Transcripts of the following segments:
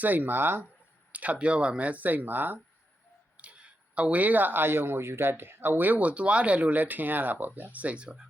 စိတ်မှာထပ်ပြောပါမယ်စိတ်မှာအဝေးကအာယုံကိုယူတတ်တယ်အဝေးကိုသွားတယ်လို့လည်းထင်ရတာပေါ့ဗျာစိတ်ဆိုတာ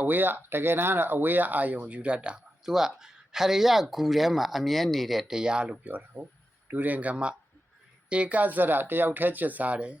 အဝေးကတကယ်တမ်းကတော့အဝေးကအာယုံယူတတ်တာပါသူကဟရိယဂူထဲမှာအမြဲနေတဲ့တရားလို့ပြောတာဟုတ်ဒုရင်ကမဧကဇရတယောက်တည်းจิตစားတယ်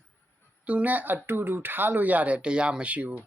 သူနဲ့အတူတူထားလို့ရတဲ့တရားမရှိဘူး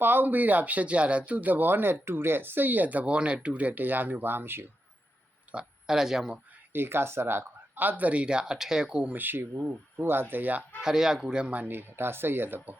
ပေါင်းပြီးတာဖြစ်ကြတယ်သူ့သဘောနဲ့တူတဲ့စိတ်ရဲ့သဘောနဲ့တူတဲ့တရားမျိုးဘာမှမရှိဘူးသူကအဲ့ဒါကြောင့်မို့ ဧကစရခေါ်အတ္တရိဒအထဲကိုမရှိဘူးခုဟာတရားဟရိယကူထဲမှာနေတယ်ဒါစိတ်ရဲ့သဘော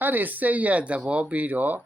အဲ့ဒီစိတ်ရဲ့သဘောပြီးတော့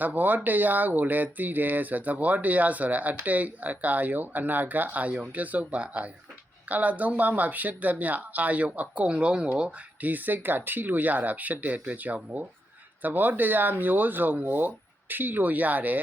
သဘောတရားကိုလည်းသိတယ်ဆိုတော့သဘောတရားဆိုတာအတိတ်အကာယုံ အနာဂတ်အာယုံပြစ္ဆုတ်ပံအာယုံကာလသုံးပါးမှာဖြစ်တဲ့မြအာယုံအကုန်လုံးကိုဒီစိတ်ကထိလို့ရတာဖြစ်တဲ့အတွက်ကြောင့်မို့သဘောတရားမျိုးစုံကိုထိလို့ရတဲ့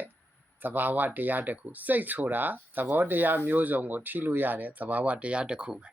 သဘာဝတရားတစ်ခုစိတ်ဆိုတာသဘောတရားမျိုးစုံကိုထိလို့ရတဲ့သဘာဝတရားတစ်ခုပဲ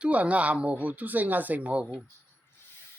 သူကငါဟာမဟုတ်ဘူးသူစိတ်ငါစိတ်မဟုတ်ဘူး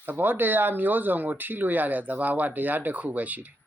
သဘောတရားမျိုးစုံကိုထိလို့ရတဲ့သဘာဝတရားတစ်ခုပဲရှိတယ်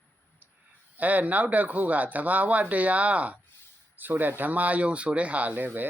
အဲနောက်တစ်ခုကသဘာဝတရားဆိုတဲ့ဓမ္မယုံဆိုတဲ့ဟာလည်းပဲ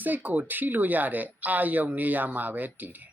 စိတ်ကိုထိလို့ရတဲ့အာယုံနေရာမှာပဲတည်တယ်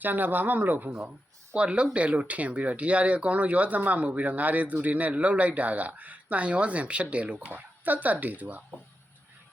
ကျန်တာဘာမှမလုပ်ဘူးနော် ကိုကလှုပ်တယ်လို့ထင်ပြီးတော့ဒီဟာတွေအကုန်လုံးရောသမမှုပြီးတော့ငါတွေသူတွေနဲ့လှုပ်လိုက်တာကတန်ရောစဉ်ဖြစ်တယ်လို့ခေါ်တာတတ်တတ်တယ်သူက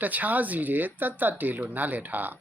တခြားစီတွေတတ်တတ်တယ်လို့နားလည်ထား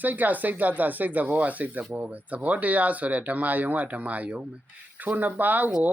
စိတ်ကစိတ်တတ်တတ်စိတ်သဘောကစိတ်သဘောပဲသဘောတရားဆိုတဲ့ဓမ္မယုံကဓမ္မယုံပဲထိုနှစ်ပါးကို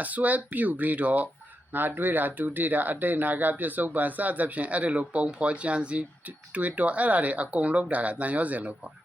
အစွဲပြုတ်ပြီးတော့ငါတွေးတာတူတိတာအတိတ်နာကပြစ္ဆုတ်ပန်စသဖြင့်အဲ့ဒီလိုပုံဖော်ကြံစည်တွေးတော်အဲ့ဒါတွေအကုန်လုံးတာကတန်ရောစဉ်လို့ခေါ်တာ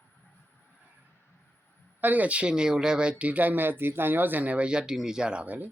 အဲ့ဒီအခြေအနေကိုလည်းပဲဒီတိုင်းပဲဒီတန်ရောစဉ်နဲ့ပဲယက်တည်နေကြတာပဲလေ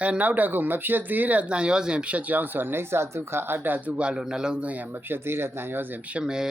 အဲနောက်တစ်ခုမဖြစ်သေးတဲ့တန်ရောစဉ်ဖြစ်ကြောင်းဆိုနေသဒုက္ခအတ္တသူဘလို့နှလုံးသွင်းရင်မဖြစ်သေးတဲ့တန်ရောစဉ်ဖြစ်မယ်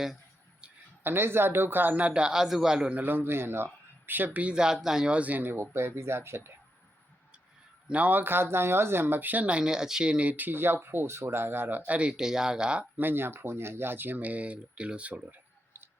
အနိစ္စဒုက္ခအနတ္တအသုဘလို့နှလုံးသွင်းရင်တော့ဖြစ်ပြီးသားတန်ရောစဉ်တွေကိုပယ်ပြီးသားဖြစ်တယ်။နောအခါတန်ရောစဉ်မဖြစ်နိုင်တဲ့အခြေအနေထိရောက်ဖို့ဆိုတာကတော့အဲ့ဒီတရားကမဉ္ဇဏ်ဖုန်ဉဏ်ရခြင်းပဲလို့ဒီလိုဆိုလို့တယ်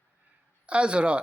။အဲဆိုတော့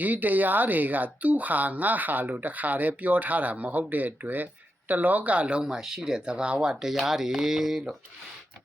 ဒီတရားတွေကသူ့ဟာငါဟာလို့တခါတည်းပြောထားတာမဟုတ်တဲ့အတွက်တလောကလုံးမှာရှိတဲ့သဘာဝတရားတွေလို့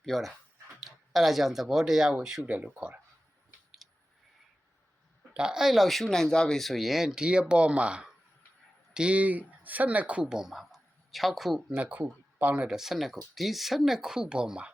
ပြောတာ။အဲဒါကြောင့်သဘောတရားကိုရှုတယ်လို့ခေါ်တာ။ဒါအဲ့လောက်ရှုနိုင်သွားပြီဆိုရင်ဒီအပေါ်မှာဒီ12ခုပေါ်မှာ6ခု2ခုပေါင်းလိုက်တော့12ခုဒီ12ခုပေါ်မှာ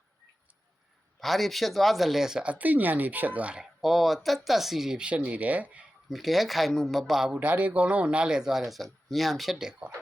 ဘာတွေဖြစ်သွားသလဲဆိုအသိဉာဏ်တွေဖြစ်သွားတယ်။အော်တတ်တတ်စီတွေဖြစ်နေတယ်။ ကဲခိုင်မှုမပါဘူးဒါတွေအကုန်လုံးကိုနားလည်သွားတယ်ဆိုဉာဏ်ဖြစ်တယ်ခေါ်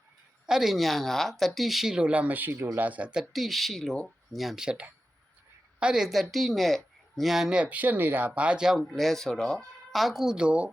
။အဲ့ဒီဉာဏ်ကတတိရှိလို့လားမရှိလို့လားဆိုတတိရှိလို့ဉာဏ်ဖြစ်တာ။အဲ့ဒီတတိနဲ့ဉာဏ်နဲ့ဖြစ်နေတာဘာကြောင့်လဲဆိုတော့အာကုသို့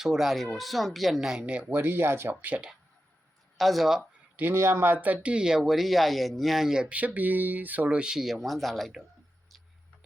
ဆိုတာတွေကိုစွန့်ပြတ်နိုင်တဲ့ဝရိယကြောင့်ဖြစ်တာ။အဲဆိုဒီနေရာမှာတတိရဲ့ဝရိယရဲ့ဉာဏ်ရဲ့ဖြစ်ပြီးဆိုလို့ရှိရင်ဝမ်းသာလိုက်တော့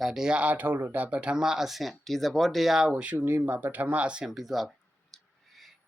ဒါတရားအားထုတ်လို့ဒါပထမအဆင့်ဒီသဘောတရားကိုရှုနည်းမှာပထမအဆင့်ပြီးသွားပြီ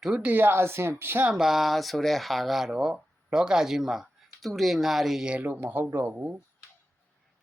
ဒုတိယအဆင့်ဖြန့်ပါဆိုတဲ့ဟာကတော့လောကကြီးမှာသူတွေငါတွေရဲ့လို့မဟုတ်တော့ဘူး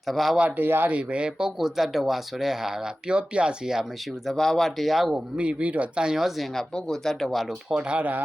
သဘာဝတရားတွေပဲပုဂ္ဂိုလ်တ attva ဆိုတဲ့ဟာကပြောပြစရာမရှိဘူးသဘာဝတရားကိုမိပြီးတော့တန်ရောစဉ်ကပုဂ္ဂိုလ်တ attva လို့ဖော်ထားတာ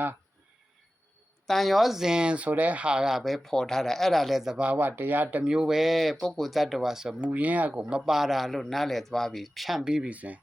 တန်ရောစဉ်ဆိုတဲ့ဟာကပဲဖော်ထားတာအဲ့ဒါလဲသဘာဝတရားတစ်မျိုးပဲပုဂ္ဂိုလ်တ attva ဆိုမူရင်းအကိုမပါတာလို့နားလည်သွားပြီဖြန့်ပြီးပြီဆိုရင်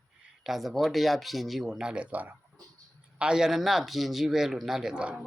ဒါသဘောတရားပြင်ကြီးကိုနားလည်သွားတာအာယရဏပြင်ကြီးပဲလို့နားလည်သွားတယ်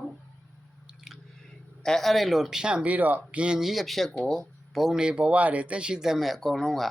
အဲအဲ့ဒီလိုဖြန့်ပြီးတော့ပြင်ကြီးအဖြစ်ကိုဘုံတွေဘဝတွေတက်ရှိသက်မဲ့အကုန်လုံးက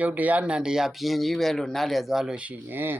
ယုတ်တရားနန္တရားပြင်ကြီးပဲလို့နားလည်သွားလို့ရှိရင်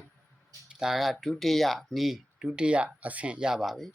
ဒါကဒုတိယနီးဒုတိယအဆင့်ရပါပြီ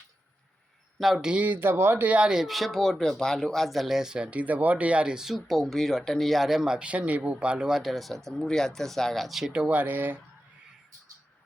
နောက်ဒီသဘောတရားတွေဖြစ်ဖို့အတွက်ဘာလိုအပ်သလဲဆိုရင်ဒီသဘောတရားတွေစုပုံပြီးတော့တဏှာထဲမှာဖြစ်နေဖို့ဘာလိုအပ်တယ်ဆိုတော့သမုဒိယသက်စာကခြေတုပ်ရတယ်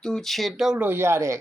သူခြေတုပ်လို့ရတဲ့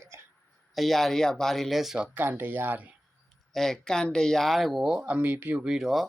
အရာတွေကဘာတွေလဲဆိုတော့ကံတရားတွေအဲကံတရားကိုအမိပြုပြီးတော့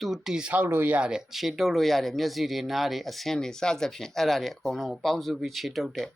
သူတိဆောက်လို့ရတဲ့ခြေတုပ်လို့ရတဲ့မျက်စိတွေနားတွေအဆင်းတွေစသဖြင့်အဲ့ဒါတွေအကုန်လုံးကိုပေါင်းစုပြီးခြေတုပ်တဲ့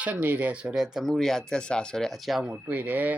ချက်နေတယ်ဆိုတော့သမုဒိယသက်စာဆိုတဲ့အကြောင်းကိုတွေ့တယ်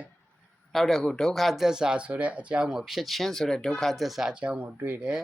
နောက်တစ်ခုဒုက္ခသစ္စာဆိုတဲ့အကြောင်းကိုဖြစ်ချင်းဆိုတဲ့ဒုက္ခသစ္စာအကြောင်းကိုတွေ့တယ်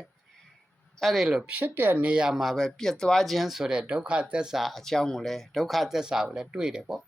အဲ့ဒီလိုဖြစ်တဲ့နေရာမှာပဲပြတ်သွားခြင်းဆိုတဲ့ဒုက္ခသစ္စာအကြောင်းကိုလည်းဒုက္ခသစ္စာကိုလည်းတွေ့တယ်ပေါ့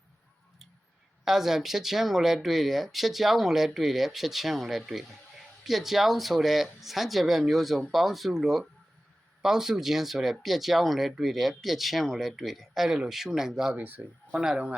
အဲ့ဒါဖြစ်ချင်းကိုလည်းတွေ့တယ်ဖြစ်ကြောင်းကိုလည်းတွေ့တယ်ဖြစ်ချင်းကိုလည်းတွေ့တယ်ပြက်ကြောင်းဆိုတဲ့ဆန်းကျက်ဘက်မျိုးစုံပေါင်းစုလို့ပေါက်စုခြင်းဆိုတဲ့ပြက်ကြောင်းကိုလည်းတွေ့တယ်ပြက်ချင်းကိုလည်းတွေ့တယ်အဲ့ဒါလို့ရှုနိုင်သွားပြီဆိုရင်ခုနကတော့က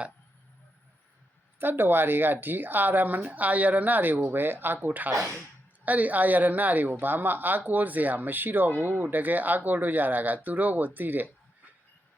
တတ္တဝါတွေကဒီအာရမအာယရဏတွေကိုပဲအာကိုထားတာလေအဲ့ဒီအာယရဏတွေကိုဘာမှအာကိုစရာမရှိတော့ဘူးတကယ်အာကိုလို့ရတာကသူတို့ကိုသိတဲ့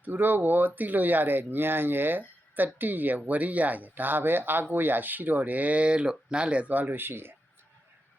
သူတို့ကိုသိလို့ရတဲ့ဉာဏ်ရဲ့တတိရဲ့ဝရိယရဲ့ဒါပဲအာကိုရရှိတော့တယ်လို့နားလည်သွားလို့ရှိရင်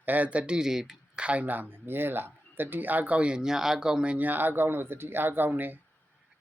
အဲတတိတွေခိုင်းလာမယ်မြဲလာမယ်တတိအားကောင်းရင်ညာအားကောင်းမယ်ညာအားကောင်းလို့တတိအားကောင်းတယ်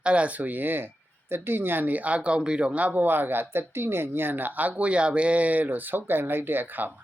အဲ့ဒါဆိုရင် တတိညာနေအားကောင်းပြီးတော့ငါဘဝကတတိနဲ့ညာနာအားကိုရပဲလို့ဆုပ်ကန်လိုက်တဲ့အခါမှာ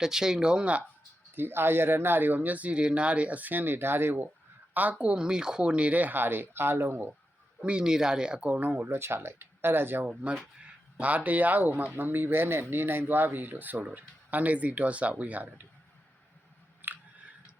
တစ်ချိန်တုန်းကဒီအာယရဏတွေကိုမျက်စိတွေနားတွေအဆင်းတွေဓာတ်တွေကိုအားကိုမိခိုနေတဲ့ဟာတွေအားလုံးကိုမိနေတာတွေအကုန်လုံးကိုလွတ်ချလိုက်တယ်အဲ့ဒါကြောင့်မဘာတရားကိုမှမမိဘဲနဲ့နေနိုင်သွားပြီလို့ဆိုလို့တယ်အနိသိတောသဝိဟာရတိ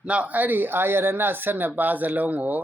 နောက်အဲ့ဒီအာယရဏ12ပါးစလုံးကို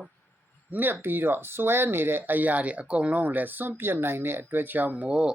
နှစ်ပြီးတော့စွဲနေတဲ့အရာတွေအကုန်လုံးကိုလည်းစွန့်ပစ်နိုင်တဲ့အတွက်ကြောင့်မို့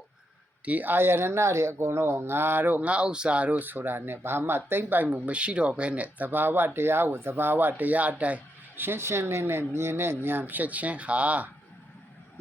ဒီအာယရဏတွေအကုန်လုံးကိုငါတို့ငါဥစ္စာတို့ဆိုတာနဲ့ဘာမှတိမ့်ပိုက်မှုမရှိတော့ဘဲနဲ့သဘာဝတရားကိုသဘာဝတရားအတိုင်းရှင်းရှင်းလင်းလင်းမြင်တဲ့ဉာဏ်ဖြစ်ခြင်းဟာ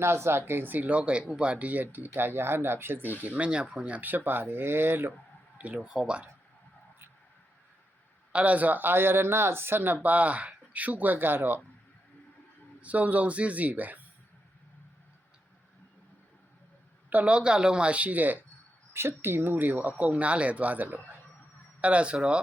နာစကိဉ္စီလောကေဥပါဒိယတိဒါယဟန္တာဖြစ်စီဒီမညာဖွညာဖြစ်ပါတယ်လို့ဒီလိုဟောပါတယ်အဲ့ဒါဆိုအာယရဏ12ပါးရှုွက်ကတော့ စုံစုံစည်းစည်းပဲတလောကလုံးမှာရှိတဲ့ဖြစ်တည်မှုတွေကိုအကုန်နားလည်သွားသလိုပဲအဲ့ဒါဆိုတော့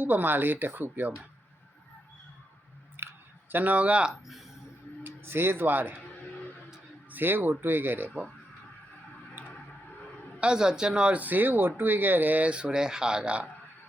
ဥပမာလေးတစ်ခုပြောမယ်ကျွန်တော်ကဈေးသွားတယ်ဈေးကိုတွေးခဲ့တယ်ပေါ့အဲ့ဆိုကျွန်တော်ဈေးကိုတွေးခဲ့တယ်ဆိုတဲ့ဟာက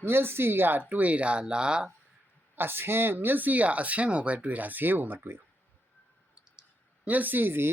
မျက်စိကတွေ့တာလားအဆင်းမျက်စိကအဆင်းကိုပဲတွေ့တာဈေးကိုမတွေ့ဘူး မျက်စိစီ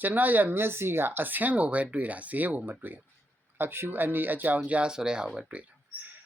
ကျွန်တော်ရဲ့မျက်စိကအဆင်းကိုပဲတွေ့တာဈေးကိုမတွေ့ဘူးအဖြူအနီအကြောင်ကြားဆိုတဲ့ဟာကိုပဲတွေ့တာ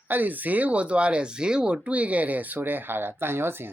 အဲ့ဒီဈေးကိုသွားတယ်ဈေးကိုတွေ့ခဲ့တယ်ဆိုတဲ့ဟာကတန်ရောစင်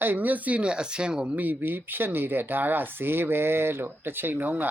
အဲ့မျက်စိနဲ့အဆင်းကိုမိပြီးဖြစ်နေတဲ့ဒါကဈေးပဲလို့တစ်ချိန်လုံးက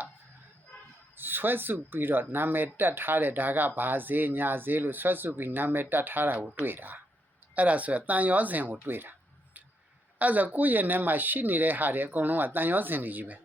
ဆွဲစုပြီးတော့နာမည်တက်ထားတဲ့ဒါကဘာဈေးညာဈေးလို့ဆွဲစုပြီးနာမည်တက်ထားတာကိုတွေ့တာအဲ့ဒါဆိုရတန်ရောစင်ကိုတွေ့တာ အဲ့ဒါကိုယ့်ရဲ့ထဲမှာရှိနေတဲ့ဟာတွေအကုန်လုံးကတန်ရောစင်တွေကြီးပဲ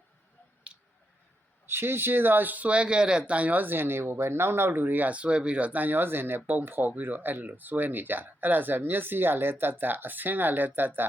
ရှေးရှေးသောဆွဲခဲ့တဲ့တန်ရောစင်တွေကိုပဲနောက်နောက်လူတွေကဆွဲပြီးတော့တန်ရောစင်နဲ့ပုံဖော်ပြီးတော့အဲ့လိုဆွဲနေကြတာအဲ့ဒါဆိုမျက်စိကလည်းတတ်တာအဆင်းကလည်းတတ်တာ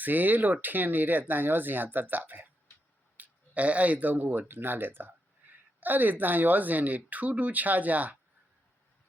ဈေးလို့ထင်နေတဲ့တန်ရောစင်ကတတ်တာပဲအဲအဲ့ဒီသုံးခုကိုနားလည်သွားအဲ့ဒီတန်ရောစဉ်တွေထူးထူးခြားခြား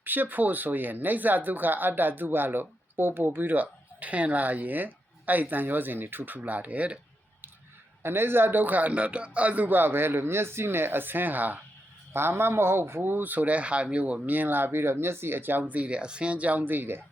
ဖြစ်ဖို့ဆိုရင်နေဇဒုက္ခအတ္တတုပလို့ပို့ပို့ပြီးတော့ထင်လာရင် အဲ့ဒီတန်ရောစဉ်တွေထူးထူးလာတယ်တဲ့အနိစ္စဒုက္ခအနတ္တအတုပပဲလို့မျက်စိနဲ့အဆင်းဟာဘာမှမဟုတ်ဘူးဆိုတဲ့ဟာမျိုးကိုမြင်လာပြီးတော့မျက်စိအကြောင်းသိတယ်အဆင်းအကြောင်းသိတယ်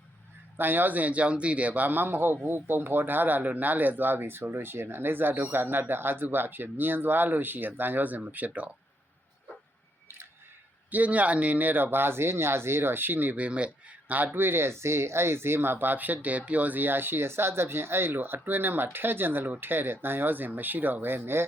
တန်ရောစဉ်အကြောင်းသိတယ်ဘာမှမဟုတ်ဘူးပုံဖော်ထားတာလို့နားလည်သွားပြီဆိုလို့ရှိရင်အနိစ္စဒုက္ခအနတ္တအတုပအဖြစ်မြင်သွားလို့ရှိရင်တန်ရောစဉ်မဖြစ်တော့ ပညာအနေနဲ့တော့ဗာဈေးညာဈေးတော့ရှိနေပေမဲ့ငါတွေ့တဲ့ဈေးအဲ့ဒီဈေးမှာဘာဖြစ်တယ်ပျော်စရာရှိတယ်စသဖြင့်အဲ့လိုအတွင်းထဲမှာထဲကျင်တယ်လို့ထဲတဲ့တန်ရောစင်မရှိတော့ဘဲနဲ့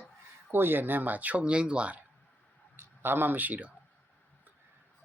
ကိုယ့်ရဲ့ထဲမှာချုပ်ငိမ့်သွားတယ်ဘာမှမရှိတော့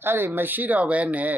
အဲ့ဒီမရှိတော့ဘဲနဲ့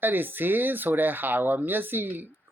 အဲ့ဒီဈေးဆိုတဲ့ဟာရောမျက်စိ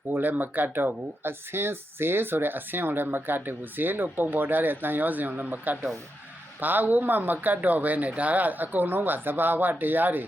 ကိုလည်းမကတ်တော့ဘူးအဆင်းဈေးဆိုတဲ့အဆင်းကိုလည်းမကတ်တော့ဘူးဈေးလို့ပုံပေါ်ထားတဲ့တန်ရောစင်ကိုလည်းမကတ်တော့ဘူး ဘာကိုမှမကတ်တော့ဘဲနဲ့ဒါကအကုန်လုံးကသဘာဝတရားတွေ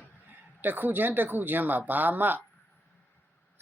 တစ်ခုချင်းတစ်ခုချင်းမှာဘာမှ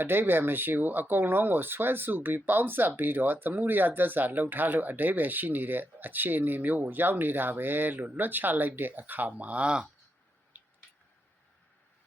အတိတ်ပဲမရှိဘူးအကုန်လုံးကိုဆွဲစုပြီးပေါင်းဆက်ပြီးတော့သမှုရိယသက်စာလှုပ်ထားလို့အတိတ်ပဲရှိနေတဲ့အခြေအနေမျိုးကိုရောက်နေတာပဲလို့လွတ်ချလိုက်တဲ့အခါမှာ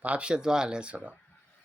ဘာဖြစ်သွားလဲဆိုတော့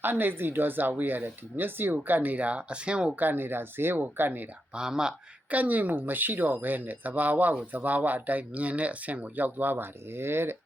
အနိသိဒေါသဝိရတဲ့ဒီမျက်စိကိုကတ်နေတာအဆင်းကိုကတ်နေတာဈေးကိုကတ်နေတာဘာမှ ကန့်ညိမှုမရှိတော့ဘဲနဲ့သဘာဝကိုသဘာဝအတိုင်းမြင်တဲ့အဆင့်ကိုရောက်သွားပါတယ်တဲ့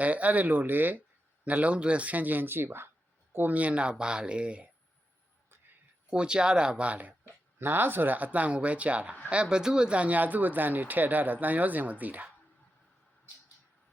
အဲအဲ့ဒီလိုလေနှလုံးသွင်းဆင်ခြင်ကြည့်ပါ ကိုမြင်တာဘာလဲကိုကြားတာဘာလဲနားဆိုတာအတန်ကိုပဲကြားတာအဲဘသူအတန်ညာသူ့အတန်တွေထည့်ထားတာတန်ရောစင်ကိုသိတာ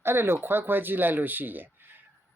အဲ့ဒီလိုခွဲခွဲကြည့်လိုက်လို့ရှိရင်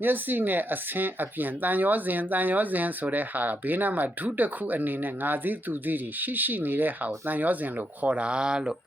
မျက်စိနဲ့အဆင်းအပြင်တန်ရောစဉ်တန်ရောစဉ်ဆိုတဲ့ဟာကဘေးနားမှာဒုတစ်ခုအနေနဲ့ငါသီးသူသီးတွေရှိရှိနေတဲ့ဟာကိုတန်ရောစဉ်လို့ခေါ်တာလို့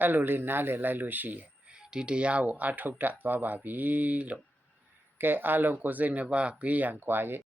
အဲ့လိုလေးနားလည်လိုက်လို့ရှိရင်ဒီတရားကိုအထုတ်တတ်သွားပါပြီလို့ကဲအလုံးကိုယ်စိတ်နှစ်ပါးဘေးရန်ကွာရဲ့